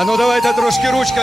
А ну давайте трошки ручки.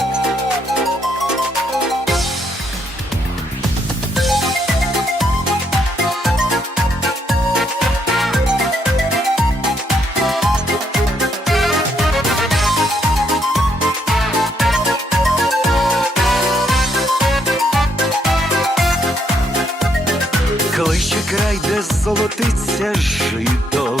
Край, де золотиться жито,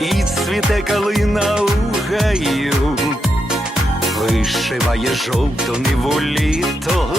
і цвіте калина у гаю, вишиває ниву літо,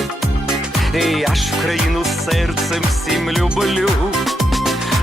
я ж країну серцем всім люблю,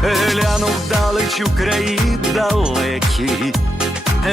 гляну вдалеч у краї далекі,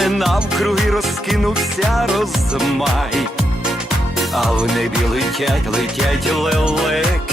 навкруги розкинувся розмай. А в небі летять, летять лелеки,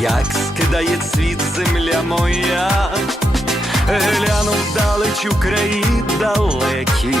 як скидає цвіт земля моя, гляну вдалеч у краї далекі,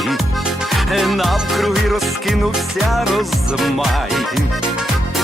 навкруги розкинувся розмай,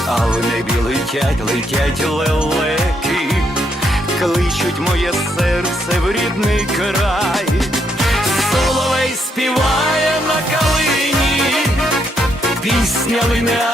а в небі летять, летять лелеки, кличуть моє серце в рідний край, соловей співає на калині. Пісня лине